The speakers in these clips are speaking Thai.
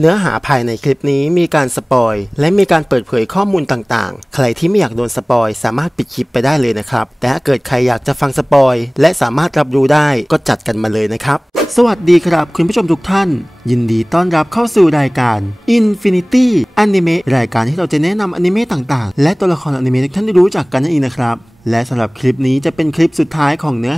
เนื้อหาภายในคลิปนี้มีการ spoil และมีการเปิดเผยข้อมูลต่างๆ ใครที่ไม่อยากโดน spoil สามารถปิดคลิปไปได้เลยนะครับ แต่ถ้าเกิดใครอยากจะฟัง spoil และสามารถรับรู้ได้ก็จัดกันมาเลยนะครับ สวัสดีครับคุณผู้ชมทุกท่าน ยินดีต้อนรับเข้าสู่รายการ Infinity Anime รายการที่เราจะแนะนำอนิเมะต่างๆ และตัวละครอนิเมะที่ท่านได้รู้จักกันนั่นเองนะครับ และสำหรับคลิปนี้จะเป็นคลิปสุดท้ายของเนื้อ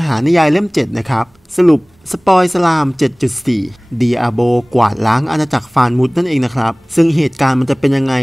หานิยายเล่ม 7 นะครับ สรุปสปอยสลาม 7.4 ดีอาโบกวาดล้างอาณาจักรฟานมุดนั่นเองนะครับ ซึ่งเหตุการณ์มันจะเป็นยังไง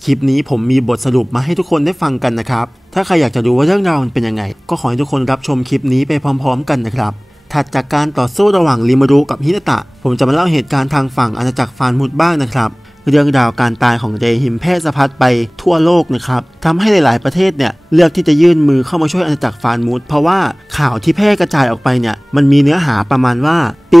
คลิปนี้ผมมีบทสรุปมาให้ทุกคนได้ฟังกันนะครับ ถ้าใครอยากจะดูว่าเรื่องราวมันเป็นยังไง ก็ขอให้ทุกคนรับชมคลิปนี้ไปพร้อม ๆ กันนะครับ ถัดจากการต่อสู้ระหว่างริมารุกับฮินาตะ ผมจะมาเล่าเหตุการณ์ทางฝั่งอาณาจักรฟานมุดบ้างนะครับ เรื่องราวการตายของเรฮิมแพร่สะพัดไปทั่วโลกนะครับทำให้หลาย ๆ ประเทศเนี่ยเลือกที่จะยื่นมือเข้ามาช่วยอาณาจักรฟานมูดเพราะว่าข่าวที่แพร่กระจายออกไปเนี่ยมันมีเนื้อหาประมาณว่า ปี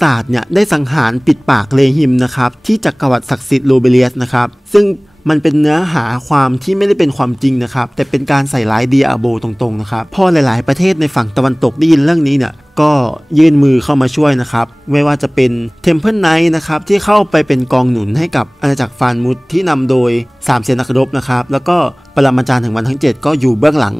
ศาจเนี่ยได้สังหารปิดปากเรฮิมนะครับที่จักรวรรดิศักดิ์สิทธิ์ลูเบริออสนะครับซึ่งมันเป็นเนื้อหาความที่ไม่ได้เป็นความจริงนะครับ แต่เป็นการใส่ร้ายดิอาโบลตรงๆนะครับพอหลาย ๆ ประเทศในฝั่งตะวันตกได้ยินเรื่องนี้เนี่ย ก็ยื่นมือเข้ามาช่วยนะครับ ไม่ว่าจะเป็น Temple Knight นะครับที่เข้าไปเป็นกองหนุนให้กับอาณาจักรฟาลมุสที่นำโดย 3 เซียนนักรบนะครับ แล้วก็ปรมาจารย์ถึงวันทั้ง 7 ก็อยู่เบื้องหลัง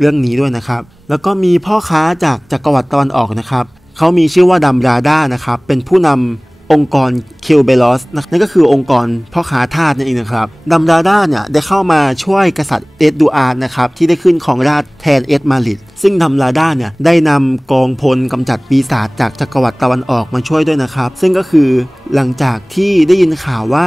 เรื่องนี้ด้วยนะครับ แล้วก็มีพ่อค้าจากจักรวรรดิตอนออกนะครับเขามีชื่อว่าดัมราดานะครับเป็นผู้นำ องค์กรคิวเบลอสนั่นก็คือองค์กรพ่อค้าทาสนั่นเองนะครับดัมดาด้าเนี่ยได้เข้ามาช่วยกษัตริย์เอ็ดดูอาร์นะครับที่ได้ขึ้นของราชแทนเอ็ดมาริดซึ่งดัมดาด้าเนี่ยได้นำกองพลกำจัดปีศาจจากจักรวรรดิตะวันออกมาช่วยด้วยนะครับ ซึ่งก็คือหลังจากที่ได้ยินข่าวว่า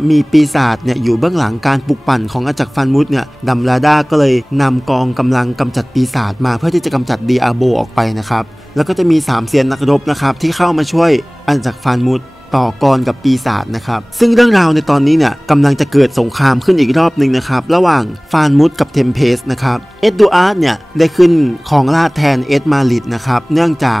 มีปีศาจเนี่ยอยู่เบื้องหลังการปลุกปั่นของอาณาจักรฟาลมุสเนี่ยดัมดาด้าก็เลยนำกองกำลังกำจัดปีศาจมาเพื่อที่จะกำจัดดิอาโบลออกไปนะครับ แล้วก็จะมี 3 เซียนนักรบนะครับที่เข้ามาช่วยอาณาจักรฟาลมุส ต่อกรกับปีศาจนะครับ ซึ่งเรื่องราวในตอนนี้เนี่ยกำลังจะเกิดสงครามขึ้นอีกรอบหนึ่งนะครับ ระหว่างฟาลมุสกับเทมเพสต์นะครับเอ็ดดูอาร์ดเนี่ยได้ขึ้นครองราชย์แทนเอ็ดมาริดนะครับเนื่องจาก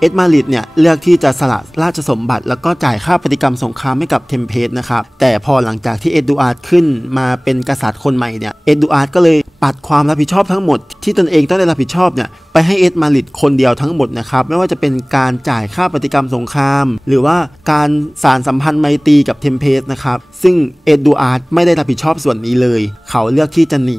เอ็ดมาริดเนี่ยเลือกที่จะสละราชสมบัติ แล้วก็จ่ายค่าปฏิกรรมสงครามให้กับเทมเพสต์นะครับแต่พอหลังจากที่เอ็ดดูอาร์ดขึ้นมาเป็นกษัตริย์คนใหม่เนี่ยเอ็ดดูอาร์ดก็เลยปัดความรับผิดชอบทั้งหมดที่ตนเองต้องได้รับผิดชอบเนี่ยไปให้เอ็ดมาริดคนเดียวทั้งหมดนะครับไม่ว่าจะเป็นการจ่ายค่าปฏิกรรมสงคราม หรือว่าการสานสัมพันธ์ไมตรีกับเทมเพสต์นะครับ ซึ่งเอ็ดดูอาร์ดไม่ได้รับผิดชอบส่วนนี้เลย เขาเลือกที่จะหนี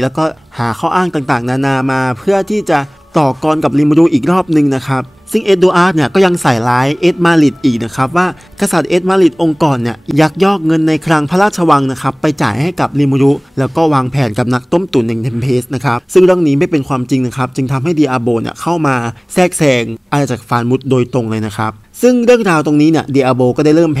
แล้วก็หาข้ออ้างต่างๆ นานามา เพื่อที่จะต่อกรกับลิมูรุอีกรอบหนึ่งนะครับ ซึ่งเอ็ดดูอาร์ดเนี่ยก็ยังใส่ร้ายเอ็ดมาริดอีกนะครับว่ากษัตริย์เอ็ดมาริดองค์ก่อนเนี่ยยักยอกเงินในคลังพระราชวังนะครับไปจ่ายให้กับลิมูรุ แล้วก็วางแผนกับนักต้มตุ๋นอย่างเทมเพสต์นะครับซึ่งเรื่องนี้ไม่เป็นความจริงนะครับจึงทำให้ดิอาโบลเนี่ยเข้ามาแทรกแซงอาณาจักรฟาลมุสโดยตรงเลยนะครับซึ่งเรื่องราวตรงนี้เนี่ยดิอาโบลก็ได้เริ่มแผ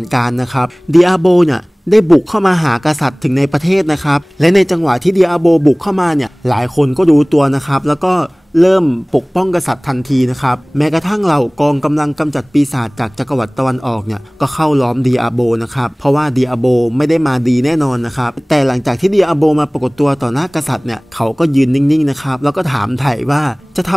นการนะครับดิอาโบลเนี่ยได้บุกเข้ามาหากษัตริย์ถึงในประเทศนะครับ และในจังหวะที่ดิอาโบลบุกเข้ามาเนี่ยหลายคนก็รู้ตัวนะครับ แล้วก็ เริ่มปกป้องกษัตริย์ทันทีนะครับ แม้กระทั่งเหล่ากองกำลังกำจัดปีศาจจากจักรวรรดิตะวันออกเนี่ยก็เข้าล้อมดิอาโบลนะครับ เพราะว่าดิอาโบลไม่ได้มาดีแน่นอนนะครับ แต่หลังจากที่ดีอาโบมาปรากฏตัวต่อหน้ากษัตริย์เนี่ยเขาก็ยืนนิ่งๆนะครับแล้วก็ถามไถ่ว่าจะท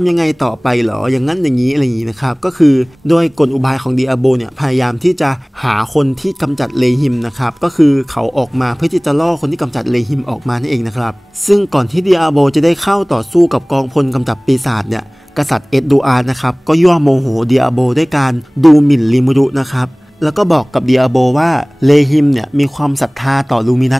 ำยังไงต่อไปหรอ อย่างนั้นอย่างนี้อะไรอย่างนี้นะครับ ก็คือโดยกลอุบายของดีอาโบเนี่ย พยายามที่จะหาคนที่กำจัดเลหิมนะครับ ก็คือเขาออกมาเพื่อที่จะล่อคนที่กำจัดเลหิมออกมานั่นเองนะครับ ซึ่งก่อนที่ดีอาโบจะได้เข้าต่อสู้กับกองพลกำจัดปีศาจเนี่ย กษัตริย์เอ็ดดูอาร์นะครับ ก็ย่อโมโหเดียโบด้วยการดูหมิ่นลิมูรุนะครับ แล้วก็บอกกับดิอาโบลว่าเรฮิมเนี่ยมีความศรัทธาต่อลูมินั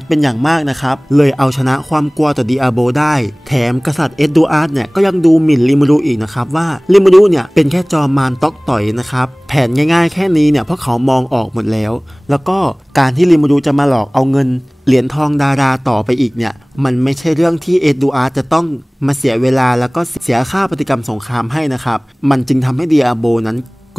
สเป็นอย่างมากนะครับ เลยเอาชนะความกลัวต่อดิอาโบลได้ แถมกษัตริย์เอ็ดดูอาร์ดเนี่ยก็ยังดูหมิ่นลิมูรุอีกนะครับว่าลิมูรุเนี่ยเป็นแค่จอมมารต๊อกต๋อยนะครับแผนง่ายๆแค่นี้เนี่ยเพราะเขามองออกหมดแล้ว แล้วก็การที่ลิมูรุจะมาหลอกเอาเงินเหรียญทองดาราต่อไปอีกเนี่ย มันไม่ใช่เรื่องที่เอ็ดดูอาร์ดจะต้องมาเสียเวลาแล้วก็เสียค่าปฏิกรรมสงครามให้นะครับ มันจึงทำให้เดียโบนั้น โ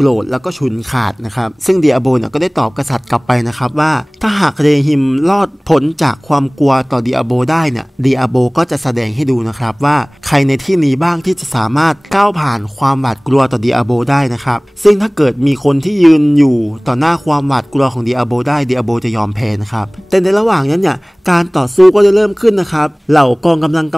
กรธแล้วก็ฉุนขาดนะครับ ซึ่งเดียโบเนี่ยก็ได้ตอบกษัตริย์กลับไปนะครับว่า ถ้าหากเรฮิมรอดพ้นจากความกลัวต่อเดียโบได้เนี่ยเดียโบก็จะแสดงให้ดูนะครับว่าใครในที่นี้บ้างที่จะสามารถก้าวผ่านความหวาดกลัวต่อเดียโบได้นะครับ ซึ่งถ้าเกิดมีคนที่ยืนอยู่ต่อหน้าความหวาดกลัวของเดียโบได้เดียโบจะยอมแพ้นะครับแต่ในระหว่างนั้นเนี่ยการต่อสู้ก็จะเริ่มขึ้นนะครับเหล่ากองกำลังก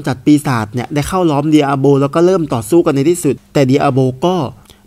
ำจัดปีศาจเนี่ยได้เข้าล้อมเดียโบแล้วก็เริ่มต่อสู้กันในที่สุด แต่เดียโบก็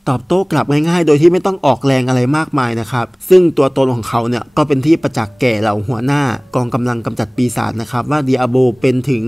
ตอบโต้กลับง่ายๆ โดยที่ไม่ต้องออกแรงอะไรมากมายนะครับ ซึ่งตัวตนของเขาเนี่ยก็เป็นที่ประจักษ์แก่เหล่าหัวหน้ากองกำลังกำจัดปีศาจนะครับว่าเดียโบเป็นถึง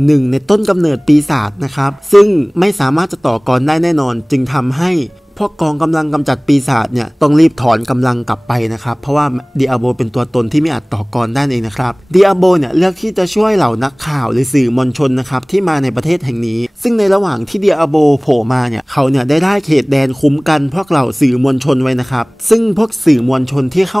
หนึ่งในต้นกำเนิดปีศาจนะครับ ซึ่งไม่สามารถจะต่อกรได้แน่นอนจึงทำให้ พวกกองกำลังกำจัดปีศาจเนี่ยต้องรีบถอนกำลังกลับไปนะครับเพราะว่าเดียโบเป็นตัวตนที่ไม่อาจต่อกรได้เองนะครับเดียโบเนี่ยเลือกที่จะช่วยเหล่านักข่าวหรือสื่อมวลชนนะครับที่มาในประเทศแห่งนี้ ซึ่งในระหว่างที่เดียโบโผล่มาเนี่ยเขาเนี่ยได้ได้เขตแดนคุ้มกันพวกเหล่าสื่อมวลชนไว้นะครับซึ่งพวกสื่อมวลชนที่เข้า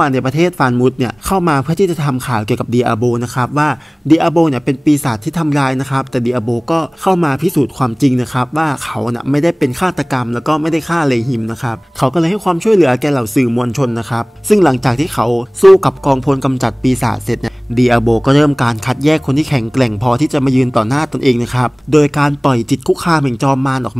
มาในประเทศฟานมุดเนี่ยเข้ามาเพื่อที่จะทำข่าวเกี่ยวกับเดียโบนะครับว่าเดียโบเนี่ยเป็นปีศาจที่ทำลายนะครับแต่เดียโบก็เข้ามาพิสูจน์ความจริงนะครับว่าเขาเนี่ยไม่ได้เป็นฆาตกรรมแล้วก็ไม่ได้ฆ่าเลหิมนะครับเขาก็เลยให้ความช่วยเหลือแก่เหล่าสื่อมวลชนนะครับ ซึ่งหลังจากที่เขาสู้กับกองพลกำจัดปีศาจเสร็จเนี่ยเดียโบก็เริ่มการคัดแยกคนที่แข็งแกร่งพอที่จะมายืนต่อหน้าตนเองนะครับ โดยการปล่อยจิตคุกคามแห่งจอมมารออก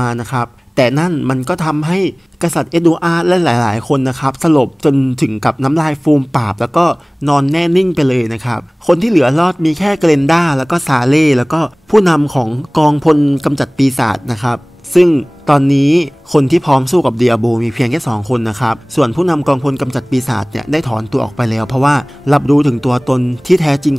มานะครับ แต่นั่นมันก็ทำให้กษัตริย์เอ็ดดูอาร์ดและหลาย ๆ คนนะครับสลบจนถึงกับน้ำลายฟูมปากแล้วก็นอนแน่นิ่งไปเลยนะครับ คนที่เหลือรอดมีแค่เกรนด้าแล้วก็ซาเล่แล้วก็ผู้นำของกองพลกำจัดปีศาจนะครับ ซึ่งตอนนี้คนที่พร้อมสู้กับเดียโบมีเพียงแค่ 2 คนนะครับ ส่วนผู้นำกองพลกำจัดปีศาจเนี่ยได้ถอนตัวออกไปแล้ว เพราะว่ารับรู้ถึงตัวตนที่แท้จริง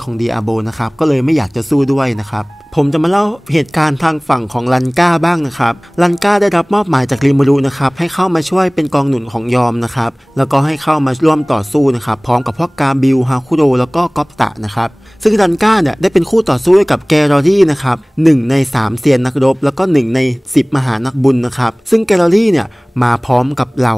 ของเดียโบนะครับ ก็เลยไม่อยากจะสู้ด้วยนะครับ ผมจะมาเล่าเหตุการณ์ทางฝั่งของลันก้าบ้างนะครับ ลันก้าได้รับมอบหมายจากริมูรุนะครับให้เข้ามาช่วยเป็นกองหนุนของยอมนะครับ แล้วก็ให้เข้ามาร่วมต่อสู้นะครับพร้อมกับพวกกาบิลฮาคุโดแล้วก็กอปตะนะครับซึ่งลันก้าเนี่ยได้เป็นคู่ต่อสู้กับแกรอรี่นะครับหนึ่งใน 3เซียนนักรบ แล้วก็ 1 ใน 10 มหานักบุญนะครับ ซึ่งแกรอรี่เนี่ยมาพร้อมกับเหล่า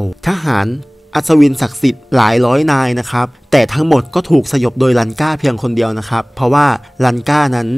ทหารอัศวินศักดิ์สิทธิ์หลายร้อยนายนะครับ แต่ทั้งหมดก็ถูกสยบโดยลันก้าเพียงคนเดียวนะครับ เพราะว่าลันก้านั้น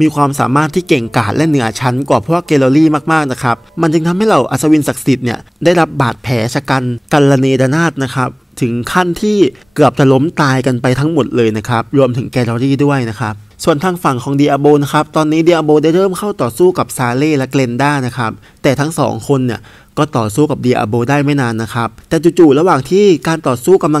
มีความสามารถที่เก่งกาจและเหนือชั้นกว่าพวกเกลอรี่มากๆนะครับ มันจึงทำให้เราอัศวินศักดิ์สิทธิ์เนี่ยได้รับบาดแผลชะกันกัลเนดนาดนะครับ ถึงขั้นที่เกือบจะล้มตายกันไปทั้งหมดเลยนะครับ รวมถึงแกลอรี่ด้วยนะครับ ส่วนทางฝั่งของเดียโบนะครับ ตอนนี้เดียโบได้เริ่มเข้าต่อสู้กับซาเล่และเกลนด้านะครับ แต่ทั้งสองคนเนี่ยก็ต่อสู้กับเดียโบได้ไม่นานนะครับ แต่จู่ๆระหว่างที่การต่อสู้กำลั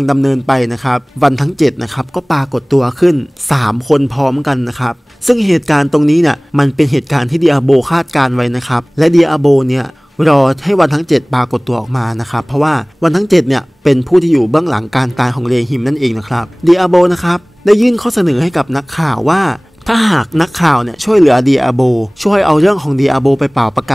งดำเนินไปนะครับ วันทั้ง7นะครับก็ปรากฏตัวขึ้น 3 คนพร้อมกันนะครับ ซึ่งเหตุการณ์ตรงนี้เนี่ยมันเป็นเหตุการณ์ที่เดียโบคาดการไว้นะครับ และเดียโบเนี่ย รอให้วันทั้ง 7 ปรากฏตัวออกมานะครับ เพราะว่าวันทั้ง 7 เนี่ย เป็นผู้ที่อยู่เบื้องหลังการตายของเลหิมนั่นเองนะครับเดียโบนะครับได้ยื่นข้อเสนอให้กับนักข่าวว่าถ้าหากนักข่าวเนี่ยช่วยเหลือเดียโบ ช่วยเอาเรื่องของเดียโบไปเป่าประก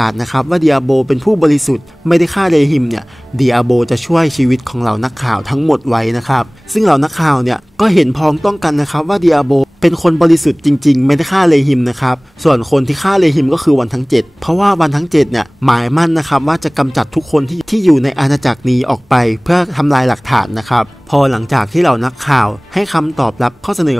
าศนะครับว่าเดียโบเป็นผู้บริสุทธิ์ไม่ได้ฆ่าเลหิมเนี่ยเดียโบจะช่วยชีวิตของเหล่านักข่าวทั้งหมดไว้นะครับซึ่งเหล่านักข่าวเนี่ยก็เห็นพ้องต้องกันนะครับว่าดิอาโบล เป็นคนบริสุทธิ์จริงๆ ไม่ได้ฆ่าเรฮิมนะครับ ส่วนคนที่ฆ่าเรฮิมก็คือวันทั้ง 7 เพราะว่าวันทั้ง7เนี่ยหมายมั่นนะครับว่าจะกำจัดทุกคนที่ที่อยู่ในอาณาจักรนี้ออกไป เพื่อทำลายหลักฐานนะครับพอหลังจากที่เหล่านักข่าวให้คำตอบรับข้อเสนอ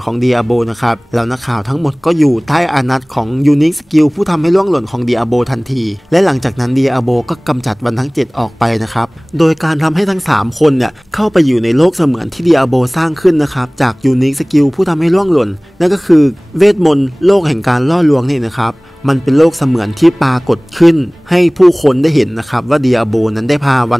ของดิอาโบลนะครับเหล่านักข่าวทั้งหมดก็อยู่ใต้อาณัติของ unique skill ผู้ทำให้ร่วงหล่นของดิอาโบลทันที และหลังจากนั้นดิอาโบลก็กำจัดวันทั้ง 7 ออกไปนะครับ โดยการทำให้ทั้ง 3 คนเนี่ยเข้าไปอยู่ในโลกเสมือนที่ดิอาโบลสร้างขึ้นนะครับจาก unique skill ผู้ทำให้ร่วงหล่นนั่นก็คือเวทมนต์โลกแห่งการล่อลวงนี่นะครับ มันเป็นโลกเสมือนที่ปรากฏขึ้น ให้ผู้คนได้เห็นนะครับว่าดิอาโบลนั้นได้พาวัน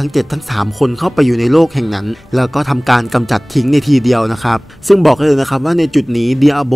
ทั้ง 7 ทั้ง 3 คนเข้าไปอยู่ในโลกแห่งนั้น แล้วก็ทำการกำจัดทิ้งในทีเดียวนะครับซึ่งบอกเลยนะครับว่าในจุดนี้ดิอาโบล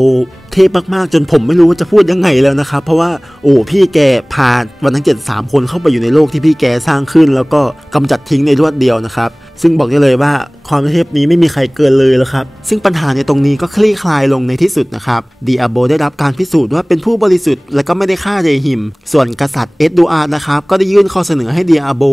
เทพมากๆ จนผมไม่รู้ว่าจะพูดยังไงแล้วนะครับเพราะว่าโอ้พี่แกพาวันทั้ง 7 3 คนเข้าไปอยู่ในโลกที่พี่แกสร้างขึ้น แล้วก็กำจัดทิ้งในรวดเดียวนะครับ ซึ่งบอกได้เลยว่าความเทพนี้ไม่มีใครเกินเลยแล้วครับ ซึ่งปัญหาในตรงนี้ก็คลี่คลายลงในที่สุดนะครับดีอาโบได้รับการพิสูจน์ว่าเป็นผู้บริสุทธิ์และก็ไม่ได้ฆ่าเรหิม ส่วนกษัตริย์เอ็ดดูอาร์นะครับก็ได้ยื่นข้อเสนอให้ดีอาโบ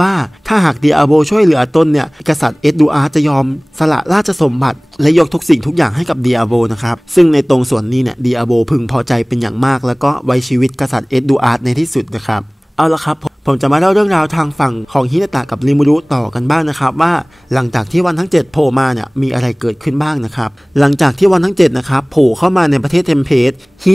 ว่าถ้าหากดีอาโบช่วยเหลือตนเนี่ยกษัตริย์เอ็ดดูอาร์จะยอม สละราชสมบัติ และยกทุกสิ่งทุกอย่างให้กับดีอาโบนะครับซึ่งในตรงส่วนนี้เนี่ยดีอาโบพึงพอใจเป็นอย่างมาก แล้วก็ไว้ชีวิตกษัตริย์เอ็ดดูอาร์ในที่สุดนะครับ เอาละครับผมจะมาเล่าเรื่องราวทางฝั่งของฮินาตะกับริมูรุต่อกันบ้างนะครับ ว่าหลังจากที่วันทั้ง 7 โผล่มาเนี่ยมีอะไรเกิดขึ้นบ้างนะครับ หลังจากที่วันทั้ง 7 นะครับโผล่เข้ามาในประเทศเทมเพสฮิ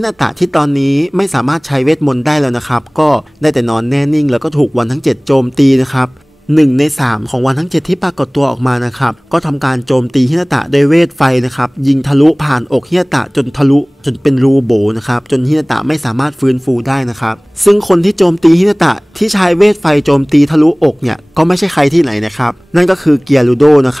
นาตะที่ตอนนี้ไม่สามารถใช้เวทมนต์ได้แล้วนะครับ ก็ได้แต่นอนแน่นิ่ง แล้วก็ถูกวันทั้ง 7 โจมตีนะครับ หนึ่งใน 3 ของวันทั้ง 7 ที่ปรากฏตัวออกมานะครับ ก็ทำการโจมตีฮินาตะด้วยเวทไฟนะครับ ยิงทะลุผ่านอกฮินาตะจนทะลุจนเป็นรูโบนะครับจนฮินาตะไม่สามารถฟื้นฟูได้นะครับ ซึ่งคนที่โจมตีฮินาตะที่ใช้เวทไฟโจมตีทะลุอกเนี่ยก็ไม่ใช่ใครที่ไหนนะครับ นั่นก็คือเกียรูโดนะค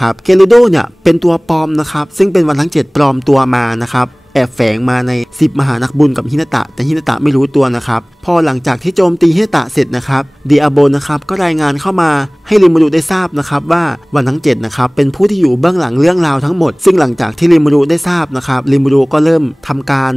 รับเกียรูโดเนี่ยเป็นตัวปลอมนะครับ ซึ่งเป็นวันทั้ง 7 ปลอมตัวมานะครับ อบแฝงมาใน 10 มหานักบุญกับฮินาตะ แต่ฮินาตะไม่รู้ตัวนะครับ พอหลังจากที่โจมตีฮินาตะเสร็จนะครับเดียโบนะครับก็รายงานเข้ามาให้ริมูรุได้ทราบนะครับว่าวันทั้ง7นะครับเป็นผู้ที่อยู่เบื้องหลังเรื่องราวทั้งหมด ซึ่งหลังจากที่ริมูรุได้ทราบนะครับริมูรุก็เริ่มทำการ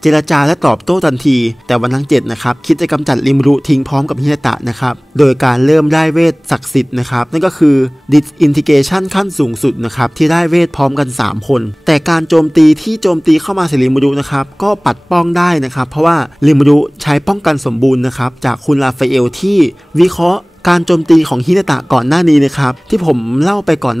เจรจาและตอบโต้ทันที แต่วันทั้ง7นะครับคิดจะกำจัดริมรุทิ้งพร้อมกับฮินาตะนะครับโดยการเริ่มได้เวทศักดิ์สิทธิ์นะครับนั่นก็คือ disintegration ขั้นสูงสุดนะครับที่ได้เวทพร้อมกัน 3 คน แต่การโจมตีที่โจมตีเข้ามาใส่ริมรุนะครับก็ปัดป้องได้นะครับเพราะว่าริมรุใช้ป้องกันสมบูรณ์นะครับจากคุณลาฟาเอลที่วิเคราะห์ การโจมตีของฮินาตะก่อนหน้านี้นะครับที่ผมเล่าไปก่อนห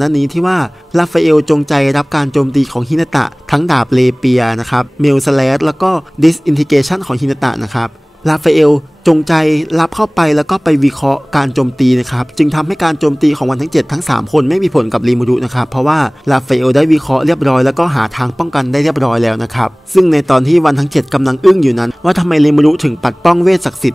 น้านี้ที่ว่าลาฟาเอลจงใจรับการโจมตีของฮินาตะ ทั้งดาบ rapier นะครับ Melt Slash แล้วก็ Disintegration ของฮินาตะนะครับลาฟาเอลจงใจรับเข้าไปแล้วก็ไปวิเคราะห์การโจมตีนะครับจึงทำให้การโจมตีของวันทั้ง 7 ทั้ง 3 คนไม่มีผลกับลิมูรุนะครับเพราะว่าลาฟาเอลได้วิเคราะห์เรียบร้อยแล้วก็หาทางป้องกันได้เรียบร้อยแล้วนะครับซึ่งในตอนที่วันทั้ง 7กำลังอึ้งอยู่นั้น ว่าทำไมลิมูรุถึงปัดป้องเวทศักดิ์สิท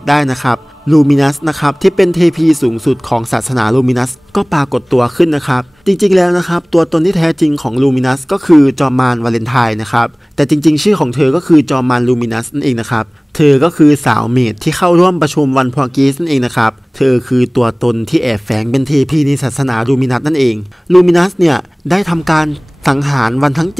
ธิ์ได้นะครับ ลูมินัสนะครับที่เป็นเทพีสูงสุดของศาสนาลูมินัสก็ปรากฏตัวขึ้นนะครับ จริงๆแล้วนะครับ ตัวตนที่แท้จริงของลูมินัสก็คือจอมมานวาเลนไทน์นะครับ แต่จริง ๆ ชื่อของเธอก็คือจอมมานลูมินัสนั่นเองนะครับ เธอก็คือสาวเมดที่เข้าร่วมประชุมวันพอกีสนั่นเองนะครับ เธอคือตัวตนที่แอบแฝงเป็นเทพีในศาสนาลูมินัสนั่นเองลูมินัสเนี่ยได้ทำการสังหารวันทั้ง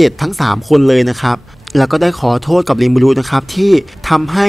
7 ทั้ง 3 คนเลยนะครับ แล้วก็ได้ขอโทษกับริมูรุนะครับที่ทำให้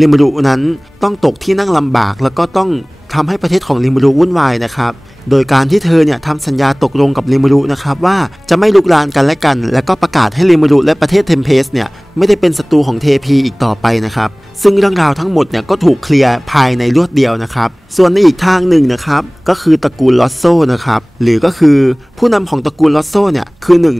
ริมูรุนั้นต้องตกที่นั่งลำบาก แล้วก็ต้องทำให้ประเทศของริมูรุวุ่นวายนะครับ โดยการที่เธอเนี่ยทำสัญญาตกลงกับริมูรุนะครับว่าจะไม่ลุกลานกันและกัน แล้วก็ประกาศให้ริมูรุและประเทศเทมเพสเนี่ยไม่ได้เป็นศัตรูของเทพีอีกต่อไปนะครับซึ่งเรื่องราวทั้งหมดเนี่ยก็ถูกเคลียร์ภายในรวดเดียวนะครับส่วนในอีกทางหนึ่งนะครับก็คือตระกูลลอสโซนะครับหรือก็คือผู้นำของตระกูลลอสโซเนี่ยคือหนึ่ง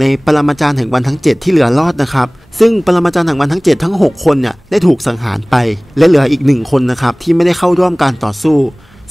ในปรมาจารย์แห่งวันทั้ง 7 ที่เหลือรอดนะครับซึ่งปรมาจารย์แห่งวันทั้ง 7 ทั้ง 6 คนเนี่ยได้ถูกสังหารไป และเหลืออีกหนึ่งคนนะครับที่ไม่ได้เข้าร่วมการต่อสู้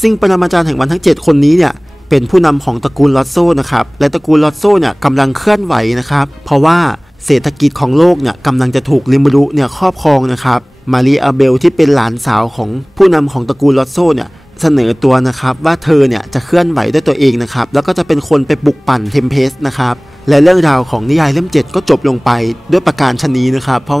ซึ่งปรมาจารย์แห่งวันทั้ง 7 คนนี้เนี่ย เป็นผู้นำของตระกูลรอสโซนะครับและตระกูลรอสโซเนี่ยกำลังเคลื่อนไหวนะครับ เพราะว่าเศรษฐกิจของโลกเนี่ยกำลังจะถูกลิมูรุเนี่ยครอบครองนะครับมารีอาเบลที่เป็นหลานสาวของผู้นำของตระกูลรอสโซเนี่ยเสนอตัวนะครับว่าเธอเนี่ยจะเคลื่อนไหวด้วยตัวเองนะครับแล้วก็จะเป็นคนไปปลุกปั่นเทมเพสต์นะครับและเรื่องราวของนิยายเล่ม 7 ก็จบลงไปด้วยประการชนีนะครับ เพราะ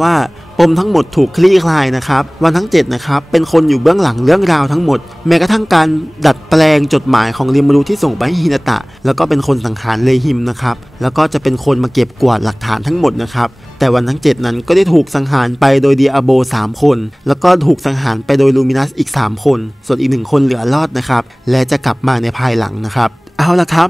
ว่า ปมทั้งหมดถูกคลี่คลายนะครับวันทั้ง7นะครับเป็นคนอยู่เบื้องหลังเรื่องราวทั้งหมด แม้กระทั่งการดัดแปลงจดหมายของเรียมรูที่ส่งไปให้ฮินาตะ แล้วก็เป็นคนสังหารเลหิมนะครับแล้วก็จะเป็นคนมาเก็บกวาดหลักฐานทั้งหมดนะครับแต่วันทั้ง 7 นั้นก็ได้ถูกสังหารไปโดยเดียโบ 3 คน แล้วก็ถูกสังหารไปโดยลูมินัสอีก 3 คน ส่วนอีกหนึ่งคนเหลือรอดนะครับ และจะกลับมาในภายหลังนะครับ เอาละครับ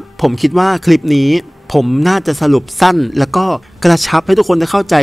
ผมคิดว่าคลิปนี้ ผมน่าจะสรุปสั้น แล้วก็กระชับให้ทุกคนได้เข้าใจ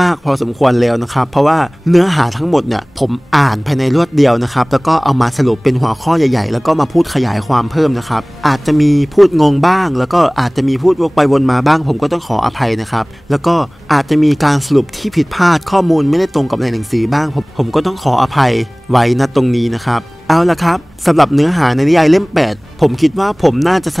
มาก ๆ พอสมควรแล้วนะครับ เพราะว่าเนื้อหาทั้งหมดเนี่ยผมอ่านภายในรวดเดียวนะครับ แล้วก็เอามาสรุปเป็นหัวข้อใหญ่ ๆ แล้วก็มาพูดขยายความเพิ่มนะครับ อาจจะมีพูดงงบ้าง แล้วก็อาจจะมีพูดวกไปวนมาบ้าง ผมก็ต้องขออภัยนะครับ แล้วก็อาจจะมีการสรุปที่ผิดพลาดข้อมูลไม่ได้ตรงกับในหนังสือบ้าง ผมผมก็ต้องขออภัยไว้ณตรงนี้นะครับ เอาละครับสำหรับเนื้อหาในนิยายเล่ม 8 ผมคิดว่าผมน่าจะส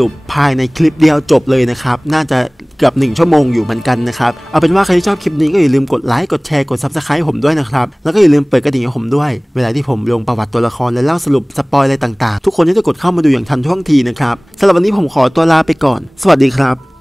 รุปภายในคลิปเดียวจบเลยนะครับ น่าจะเกือบ 1 ชั่วโมงอยู่เหมือนกันนะครับ เอาเป็นว่าใครที่ชอบคลิปนี้ก็อย่าลืมกดไลค์กดแชร์กด Subscribe ผมด้วยนะครับ แล้วก็อย่าลืมเปิดกระดิ่งให้ผมด้วย เวลาที่ผมลงประวัติตัวละครและเล่าสรุปสปอยอะไรต่างๆ ทุกคนจะกดเข้ามาดูอย่างทันท่วงทีนะครับสำหรับวันนี้ผมขอตัวลาไปก่อน สวัสดีครับ